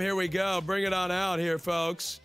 Here we go. Bring it on out here, folks.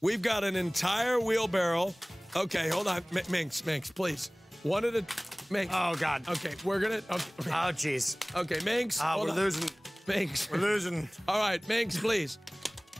We've got an entire wheelbarrow. Okay, hold on. M- Minx, Minx, please. One at a. Minx. Oh, God. Okay, we're gonna. Okay, Oh, jeez. okay Minx. Ah, hold we're on. losing. Minx. We're losing. All right, Minx, please.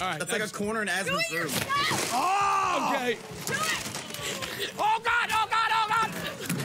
All right. That's like a corner in Do room. yourself! Oh! Okay. Do it! Oh, God. Oh, God. Oh, God.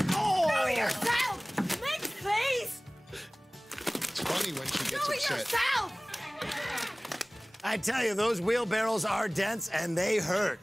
Do Oh! it yourself! Minx, please! It's funny when she Do gets it upset. yourself! I tell you, those wheelbarrows are dense and they hurt.